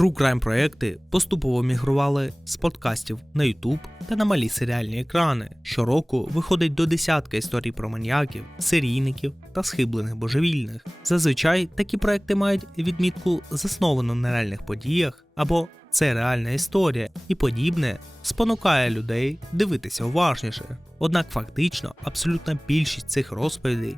True Crime проекти поступово мігрували з подкастів на YouTube та на малі серіальні екрани. Щороку виходить до десятка історій про маніяків, серійників та схиблених божевільних. Зазвичай такі проекти мають відмітку засновану на реальних подіях або це реальна історія, і подібне спонукає людей дивитися уважніше. Однак фактично абсолютна більшість цих розповідей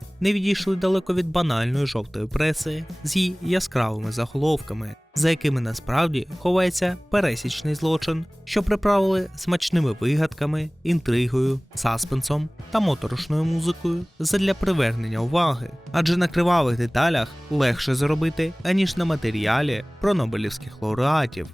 не відійшли далеко від банальної жовтої преси з її яскравими заголовками, за якими насправді ховається пересічний злочин, що приправили смачними вигадками, інтригою, саспенсом та моторошною музикою задля привернення уваги. Адже на кривавих деталях легше заробити, аніж на матеріалі про нобелівських лауреатів.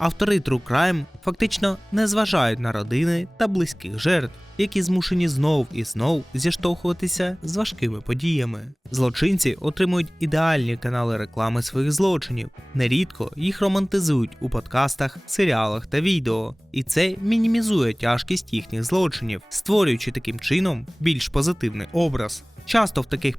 Автори True Crime фактично не зважають на родини та близьких жертв, які змушені знов і знов зіштовхуватися з важкими подіями. Злочинці отримують ідеальні канали реклами своїх злочинів. Нерідко їх романтизують у подкастах, серіалах та відео, і це мінімізує тяжкість їхніх злочинів, створюючи таким чином більш позитивний образ. Часто в таких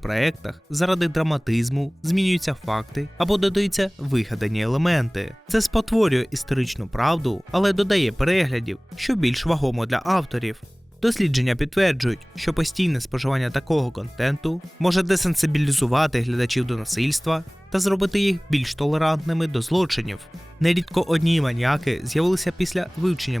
проєктах заради драматизму змінюються факти або додаються вигадані елементи. Це спотворює історичну правду, але додає переглядів, що більш вагомо для авторів. Дослідження підтверджують, що постійне споживання такого контенту може десенсибілізувати глядачів до насильства та зробити їх більш толерантними до злочинів. Нерідко одні маніяки з'явилися після вивчення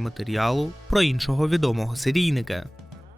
матеріалу про іншого відомого серійника.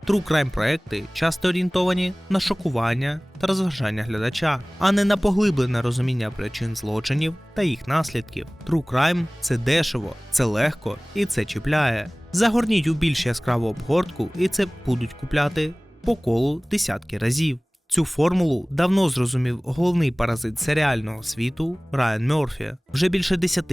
True Crime проекти часто орієнтовані на шокування та розважання глядача, а не на поглиблене розуміння причин злочинів та їх наслідків. True Crime – це дешево, це легко і це чіпляє. Загорніть у більш яскраву обгортку, і це будуть купляти по колу десятки разів. Цю формулу давно зрозумів головний паразит серіального світу Райан Мерфі. Вже більше 10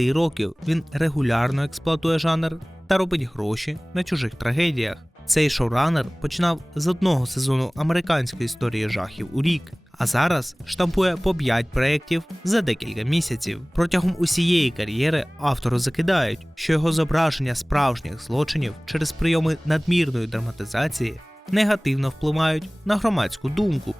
років він регулярно експлуатує жанр та робить гроші на чужих трагедіях. Цей шоуранер починав з одного сезону американської історії жахів у рік, а зараз штампує по 5 проєктів за декілька місяців. Протягом усієї кар'єри автору закидають, що його зображення справжніх злочинів через прийоми надмірної драматизації негативно впливають на громадську думку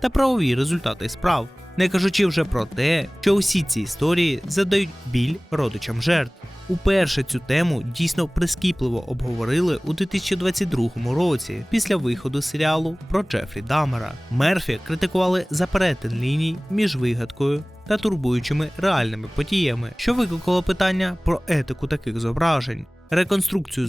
та правові результати справ, не кажучи вже про те, що усі ці історії задають біль родичам жертв. Уперше цю тему дійсно прискіпливо обговорили у 2022 році після виходу серіалу про Джефрі Дамера. Мерфі критикували за перетин ліній між вигадкою та турбуючими реальними подіями, що викликало питання про етику таких зображень. Реконструкцію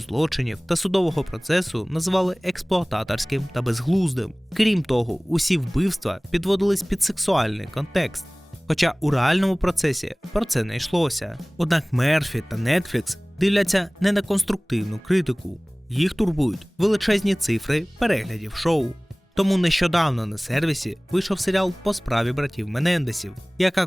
злочинів та судового процесу називали експлуататорським та безглуздим. Крім того, усі вбивства підводились під сексуальний контекст. Хоча у реальному процесі про це не йшлося. Однак Мерфі та Netflix дивляться не на конструктивну критику, їх турбують величезні цифри переглядів шоу. Тому нещодавно на сервісі вийшов серіал по справі братів Менендесів, яка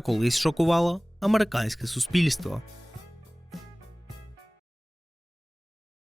колись шокувала американське суспільство.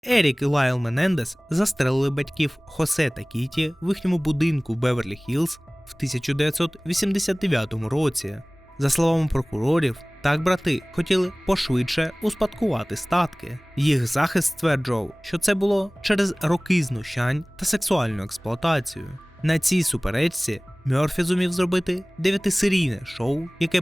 Ерік і Лайл Менендес застрелили батьків Хосе та Кіті в їхньому будинку в Беверлі Хіллз в 1989 році. За словами прокурорів, так брати хотіли пошвидше успадкувати статки. Їх захист стверджував, що це було через роки знущань та сексуальну експлуатацію. На цій суперечці Мьорфі зумів зробити дев'ятисерійне шоу, яке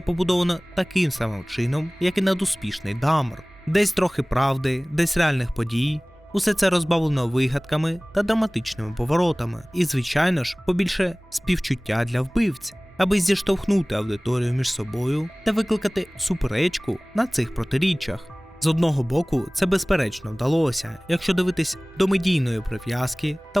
побудовано таким самим чином, як і надуспішний Дамер. Десь трохи правди, десь реальних подій. Усе це розбавлено вигадками та драматичними поворотами, і, звичайно ж, побільше співчуття для вбивця, аби зіштовхнути аудиторію між собою та викликати суперечку на цих протиріччях. З одного боку, це безперечно вдалося, якщо дивитись до медійної прив'язки та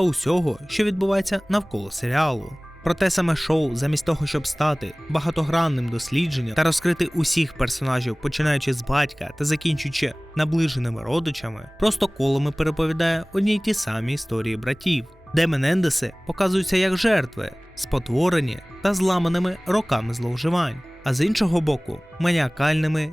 усього, що відбувається навколо серіалу. Проте саме шоу, замість того, щоб стати багатогранним дослідженням та розкрити усіх персонажів, починаючи з батька та закінчуючи наближеними родичами, просто колами переповідає одні й ті самі історії братів, де Менендеси показуються як жертви, спотворені та зламаними роками зловживань, а з іншого боку, маніакальними,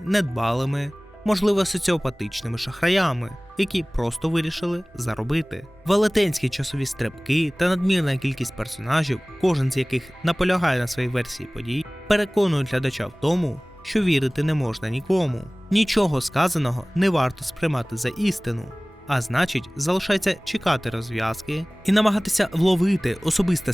недбалими, можливо, соціопатичними шахраями, які просто вирішили заробити. Велетенські часові стрибки та надмірна кількість персонажів, кожен з яких наполягає на своїй версії подій, переконують глядача в тому, що вірити не можна нікому. Нічого сказаного не варто сприймати за істину. А значить, залишається чекати розв'язки і намагатися вловити особисте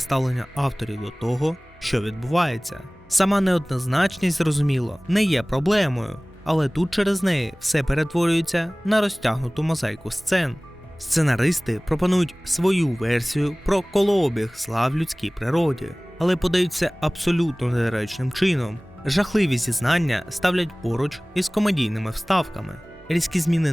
ставлення авторів до того, що відбувається. Сама неоднозначність, зрозуміло, не є проблемою, але тут через неї все перетворюється на розтягнуту мозаїку сцен. Сценаристи пропонують свою версію про колообіг зла в людській природі, але подаються абсолютно недоречним чином. Жахливі зізнання ставлять поруч із комедійними вставками. Різкі зміни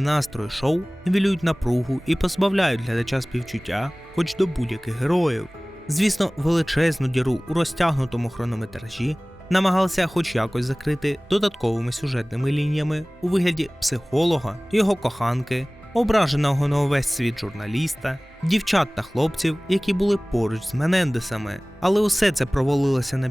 настрою шоу нівелюють напругу і позбавляють глядача співчуття хоч до будь-яких героїв. Звісно, величезну діру у розтягнутому хронометражі намагалися хоч якось закрити додатковими сюжетними лініями у вигляді психолога, його коханки, ображеного на увесь світ журналіста, дівчат та хлопців, які були поруч з Менендесами. Але усе це провалилося на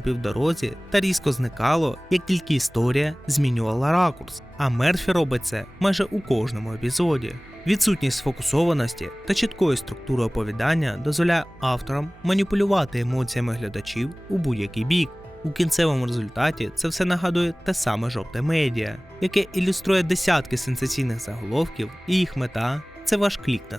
півдорозі та різко зникало, як тільки історія змінювала ракурс. А Мерфі робить це майже у кожному епізоді. Відсутність сфокусованості та чіткої структури оповідання дозволяє авторам маніпулювати емоціями глядачів у будь-який бік. У кінцевому результаті це все нагадує те саме жовте медіа, яке ілюструє десятки сенсаційних заголовків, і їх мета це ваш клік на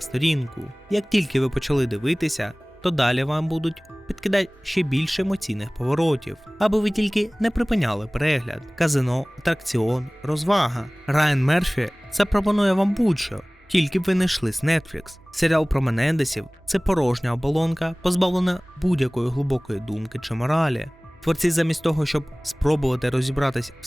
сторінку. Як тільки ви почали дивитися, то далі вам будуть підкидати ще більше емоційних поворотів, аби ви тільки не припиняли перегляд, казино, атракціон, розвага. Райан Мерфі запропонує вам будь-що. Тільки б ви не йшли з Netflix. Серіал про Менендесів це порожня оболонка, позбавлена будь-якої глибокої думки чи моралі. Творці замість того, щоб спробувати розібратись в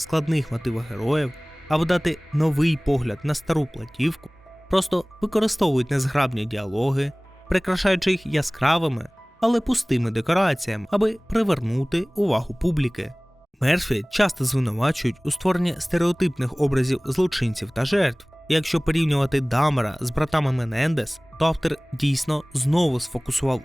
складних мотивах героїв або дати новий погляд на стару платівку, просто використовують незграбні діалоги, прикрашаючи їх яскравими, але пустими декораціями, аби привернути увагу публіки. Мерфі часто звинувачують у створенні стереотипних образів злочинців та жертв. Якщо порівнювати Дамера з братами Менендес, то автор дійсно знову сфокусував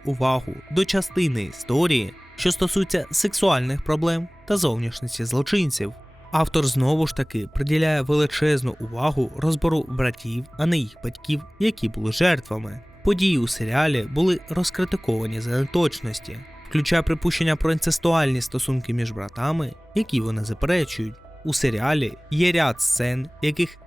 увагу до частини історії, що стосується сексуальних проблем та зовнішності злочинців. Автор знову ж таки приділяє величезну увагу розбору братів, а не їх батьків, які були жертвами. Події у серіалі були розкритиковані за неточності, включає припущення про інцестуальні стосунки між братами, які вони заперечують. У серіалі є ряд сцен, яких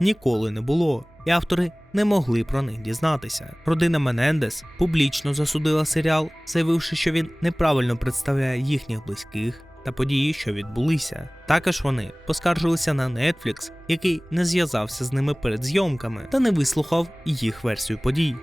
ніколи не було, і автори не могли про них дізнатися. Родина Менендес публічно засудила серіал, заявивши, що він неправильно представляє їхніх близьких та події, що відбулися. Також вони поскаржилися на Netflix, який не зв'язався з ними перед зйомками та не вислухав їх версію подій.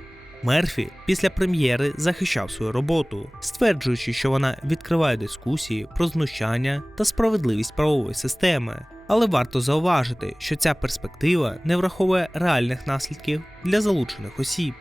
Мерфі після прем'єри захищав свою роботу, стверджуючи, що вона відкриває дискусії про знущання та справедливість правової системи. Але варто зауважити, що ця перспектива не враховує реальних наслідків для залучених осіб.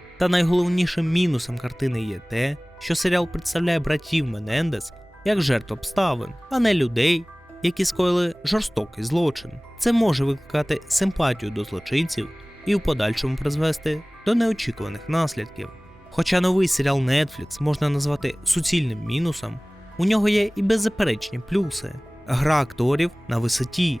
Та найголовнішим мінусом картини є те, що серіал представляє братів Менендес як жертв обставин, а не людей, які скоїли жорстокий злочин. Це може викликати симпатію до злочинців і у подальшому призвести до неочікуваних наслідків. Хоча новий серіал Netflix можна назвати суцільним мінусом, у нього є і беззаперечні плюси. Гра акторів на висоті,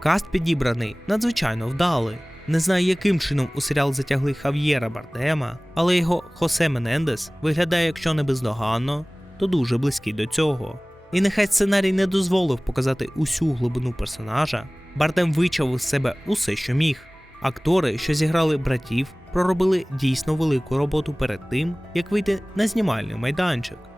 каст підібраний надзвичайно вдалий. Не знаю, яким чином у серіал затягли Хав'єра Бардема, але його Хосе Менендес виглядає, якщо не бездоганно, то дуже близький до цього. І нехай сценарій не дозволив показати усю глибину персонажа, Бардем вичавив з себе усе, що міг. Актори, що зіграли братів, проробили дійсно велику роботу перед тим, як вийти на знімальний майданчик.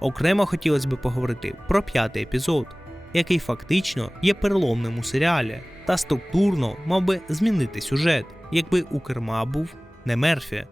Окремо хотілося б поговорити про п'ятий епізод, який фактично є переломним у серіалі, та структурно мав би змінити сюжет, якби у керма був не Мерфі.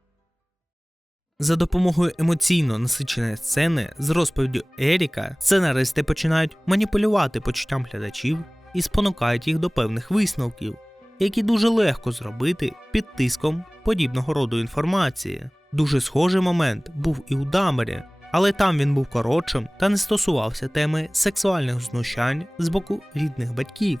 За допомогою емоційно насиченої сцени з розповіддю Еріка, сценаристи починають маніпулювати почуттям глядачів і спонукають їх до певних висновків, які дуже легко зробити під тиском подібного роду інформації. Дуже схожий момент був і у Дамері, але там він був коротшим та не стосувався теми сексуальних знущань з боку рідних батьків.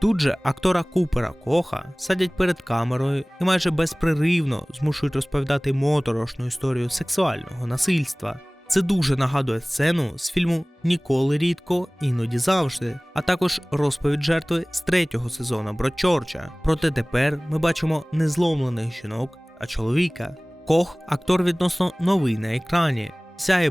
Тут же актора Купера Коха садять перед камерою і майже безпреривно змушують розповідати моторошну історію сексуального насильства. Це дуже нагадує сцену з фільму Ніколи рідко, іноді завжди, а також розповідь жертви з третього сезону Бродчорча. Проте тепер ми бачимо не зломлених жінок, а чоловіка. Кох актор відносно новий на екрані, сяє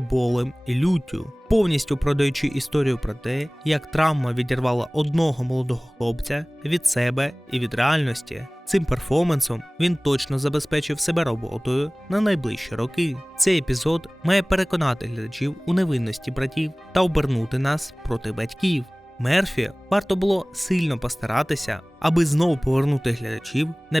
болем і люттю, повністю продаючи історію про те, як травма відірвала одного молодого хлопця від себе і від реальності. Цим перформансом він точно забезпечив себе роботою на найближчі роки. Цей епізод має переконати глядачів у невинності братів та обернути нас проти батьків. Мерфі варто було сильно постаратися, аби знову повернути глядачів на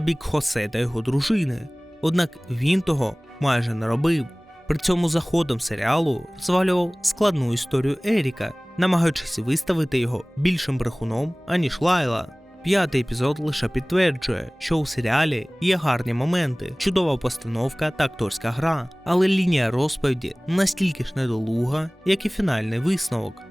бік Хосе та його дружини. Однак він того майже не робив. При цьому заходом серіалу розвалював складну історію Еріка, намагаючись виставити його більшим брехуном, аніж Лайла. П'ятий епізод лише підтверджує, що у серіалі є гарні моменти, чудова постановка та акторська гра, але лінія розповіді настільки ж недолуга, як і фінальний висновок.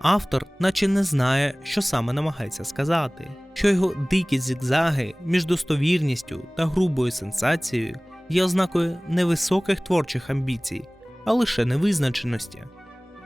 Автор, наче не знає, що саме намагається сказати, що його дикі зігзаги між достовірністю та грубою сенсацією є ознакою невисоких творчих амбіцій, а лише невизначеності.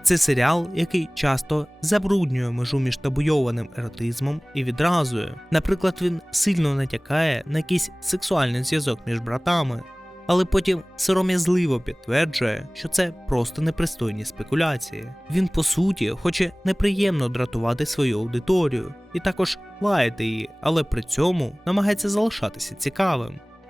Це серіал, який часто забруднює межу між табуйованим еротизмом і відразою. Наприклад, він сильно натякає на якийсь сексуальний зв'язок між братами, але потім сором'язливо підтверджує, що це просто непристойні спекуляції. Він по суті хоче неприємно дратувати свою аудиторію і також лаяти її, але при цьому намагається залишатися цікавим.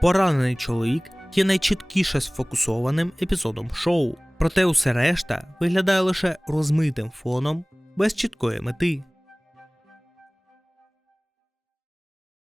Поранений чоловік є найчіткіше сфокусованим епізодом шоу, проте усе решта виглядає лише розмитим фоном без чіткої мети.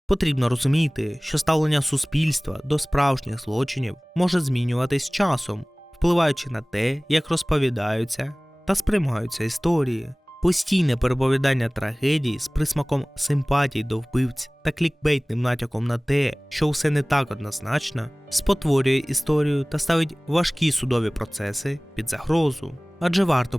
Потрібно розуміти, що ставлення суспільства до справжніх злочинів може змінюватись часом, впливаючи на те, як розповідаються та сприймаються історії. Постійне переповідання трагедій з присмаком симпатій до вбивць та клікбейтним натяком на те, що все не так однозначно, спотворює історію та ставить важкі судові процеси під загрозу. Адже варто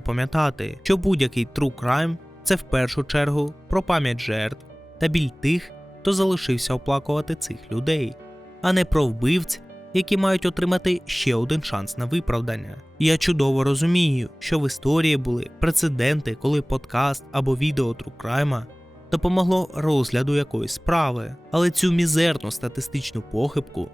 пам'ятати, що будь-який true crime – це в першу чергу про пам'ять жертв та біль тих, хто залишився оплакувати цих людей, а не про вбивць, які мають отримати ще один шанс на виправдання. Я чудово розумію, що в історії були прецеденти, коли подкаст або відео Crime допомогло розгляду якоїсь справи, але цю мізерну статистичну похибку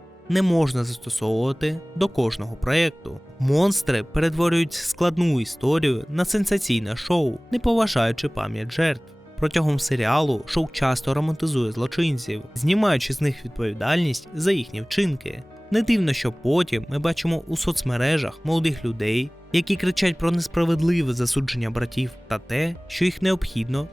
не можна застосовувати до кожного проєкту. Монстри перетворюють складну історію на сенсаційне шоу, не поважаючи пам'ять жертв. Протягом серіалу шоу часто романтизує злочинців, знімаючи з них відповідальність за їхні вчинки. Не дивно, що потім ми бачимо у соцмережах молодих людей, які кричать про несправедливе засудження братів та те, що їх необхідно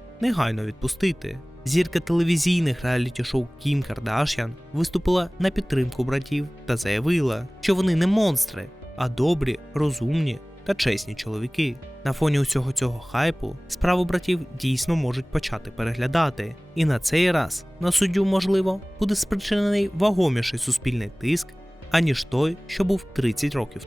негайно відпустити. Зірка телевізійних реаліті-шоу Кім Кардашян виступила на підтримку братів та заявила, що вони не монстри, а добрі, розумні та чесні чоловіки. На фоні усього цього хайпу справу братів дійсно можуть почати переглядати, і на цей раз на суддю, можливо, буде спричинений вагоміший суспільний тиск, аніж той, що був 30 років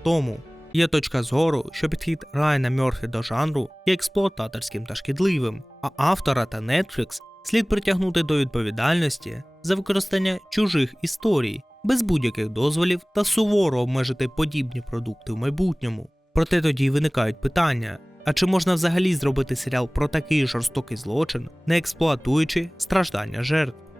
тому. Є точка зору, що підхід Райана Мьорфі до жанру є експлуататорським та шкідливим, а автора та Netflix слід притягнути до відповідальності за використання чужих історій без будь-яких дозволів та суворо обмежити подібні продукти в майбутньому. Проте тоді виникають питання: а чи можна взагалі зробити серіал про такий жорстокий злочин, не експлуатуючи страждання жертв?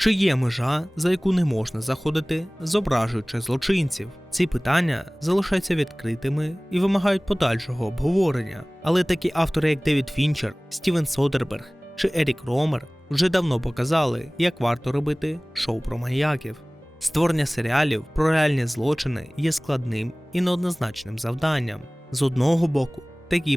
Чи є межа, за яку не можна заходити, зображуючи злочинців? Ці питання залишаються відкритими і вимагають подальшого обговорення. Але такі автори, як Девід Фінчер, Стівен Содерберг чи Ерік Ромер, вже давно показали, як варто робити шоу про маніяків. Створення серіалів про реальні злочини є складним і неоднозначним завданням. З одного боку, такі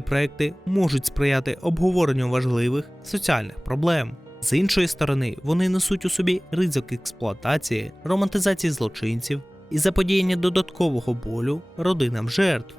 проекти можуть сприяти обговоренню важливих соціальних проблем. З іншої сторони, вони несуть у собі ризик експлуатації, романтизації злочинців і заподіяння додаткового болю родинам жертв.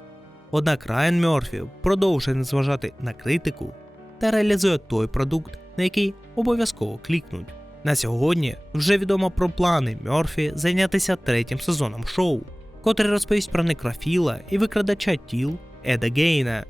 Однак Райан Мьорфі продовжує не зважати на критику та реалізує той продукт, на який обов'язково клікнуть. На сьогодні вже відомо про плани Мьорфі зайнятися третім сезоном шоу, котрий розповість про некрофіла і викрадача тіл Еда Гейна,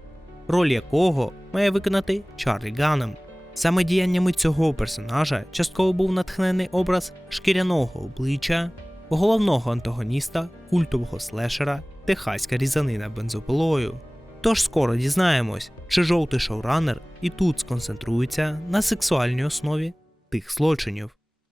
роль якого має виконати Чарлі Ганнем. Саме діяннями цього персонажа частково був натхнений образ шкіряного обличчя головного антагоніста культового слешера Техаська різанина бензопилою. Тож скоро дізнаємось, чи жовтий шоуранер і тут сконцентрується на сексуальній основі тих злочинів.